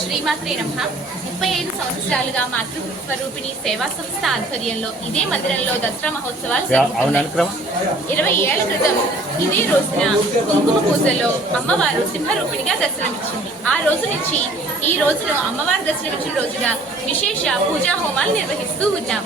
శ్రీమాత్రే నమ. ముప్పై ఐదు సంవత్సరాలుగా మాతృస్వరూపిణి సేవా సంస్థ ఆధ్వర్యంలో ఇదే మందిరంలో దసరా మహోత్సవాలు ఇరవై ఏళ్ళ క్రితం ఇదే రోజున కుంకుమ పూజలో అమ్మవారు సింహరూపిణిగా దర్శనమిచ్చింది. ఆ రోజు నుంచి ఈ రోజును అమ్మవారు దర్శనమిచ్చిన రోజుగా విశేష పూజా హోమాలు నిర్వహిస్తూ ఉన్నాం.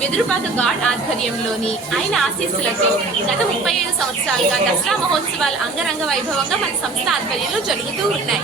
వెదురుపాక గాడ్ ఆధ్వర్యంలోని ఆయన ఆశీస్సులతో గత ముప్పై ఐదు సంవత్సరాలుగా దసరా మహోత్సవాలు అంగరంగ వైభవంగా మన సంస్థ ఆధ్వర్యంలో జరుగుతూ ఉన్నాయి.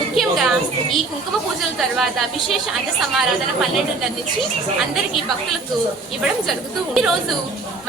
ముఖ్యంగా ఈ కుంకుమ పూజల తర్వాత విశేష అన్న సమారాధన పన్నెండున్నర నుంచి అందరికీ భక్తులకు ఇవ్వడం జరుగుతూ ఉంది. ఈ రోజు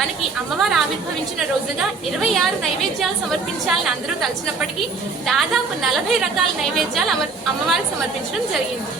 మనకి అమ్మవారు ఆవిర్భవించిన రోజుగా ఇరవై ఆరు నైవేద్యాలు సమర్పించాలని అందరూ తలచినప్పటికీ దాదాపు నలభై రకాల నైవేద్యాలు అమ్మవారికి సమర్పించడం జరిగింది.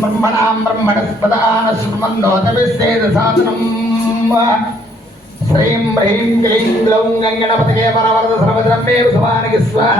బ్రహ్మణాం బ్రహ్మణస్పదాన సాధనం శ్రీం హ్రీం క్లీం గ్లౌం గంగణపతికే పరవరద సర్వద్రవ్యేవ సమానకి స్వాహ.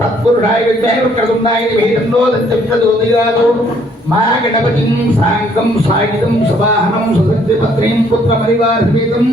తత్పురుషాయ విద్యాయ వక్రతుండాయ భీరంలో దంచవిదోదిగాదు మా గణపతిం సాంగం సాగితం సువాహనం సుశక్తి సుశక్తిపత్రీం పుత్రపరివారసమేతం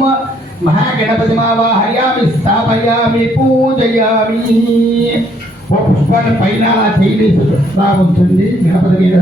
మహాగణపతిమావాహయామి స్థాపయామి పూజయామి. ఓ పుష్పాన్ని పైన అలా చేయలేసి రా ఉంటుంది గణపతి మీద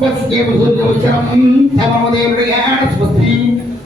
स्वस्ति भूजोचरम तमोदेव्रिया स्वस्ति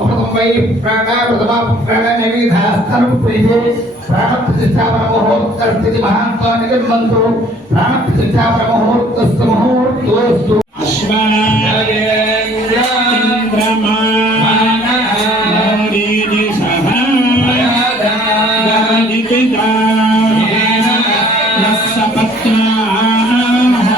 अमृतम वै प्राणा प्रथमा प्राणनवीधा सर्वप्रीते प्राणप्रतिष्ठापनमोहोत्तरस्थिति महान्तो निगर्मन्तु प्राणप्रतिष्ठापनमोहोत्तस्तु मुहूर्तोऽस्तु अश्वायन्द्रमा मोदीनि सभा गादिता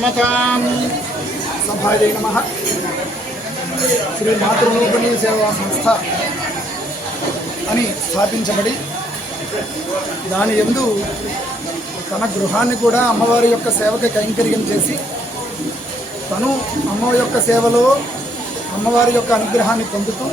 ప్రతిష్టాపన సభాయ నమ. శ్రీ మాతృరూపిణీ సేవా సంస్థ అని స్థాపించబడి దాని ఎందు తన గృహాన్ని కూడా అమ్మవారి యొక్క సేవకి కైంకర్యం చేసి తను అమ్మ యొక్క సేవలో అమ్మవారి యొక్క అనుగ్రహాన్ని పొందుతూ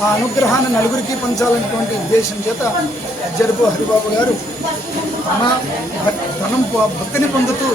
ఆ అనుగ్రహాన్ని నలుగురికి పంచాలనేటువంటి ఉద్దేశం చేత అజ్జరుపు హరిబాబు గారు తన ధనం తన భక్తిని పొందుతూ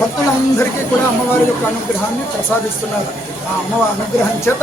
భక్తులందరికీ కూడా అమ్మవారి యొక్క అనుగ్రహాన్ని ప్రసాదిస్తున్నారు. ఆ అమ్మవారి అనుగ్రహం చేత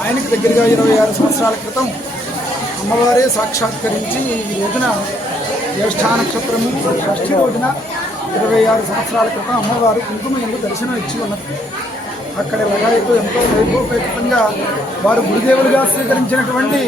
ఆయనకి దగ్గరగా ఇరవై ఆరు సంవత్సరాల క్రితం అమ్మవారే సాక్షాత్కరించి ఈ రోజున జ్యేష్ఠా నక్షత్రము షష్ఠి రోజున ఇరవై ఆరు సంవత్సరాల క్రితం అమ్మవారు కుంకుమ దర్శనం ఇచ్చి ఉన్నది అక్కడ లగాయకు ఎంతో వైభవపేతంగా వారు గురుదేవులుగా స్వీకరించినటువంటి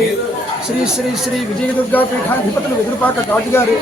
శ్రీ శ్రీ శ్రీ విజయదుర్గా పీఠాధిపతులు వెదురుపాక గాజు గారు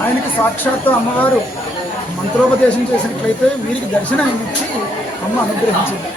ఆయనకి సాక్షాత్తు అమ్మవారు మంత్రోపదేశం చేసినట్లయితే వీరికి దర్శనం ఇచ్చి అమ్మ అనుగ్రహించింది.